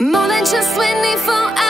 More than just 24 hours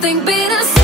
Something bittersweet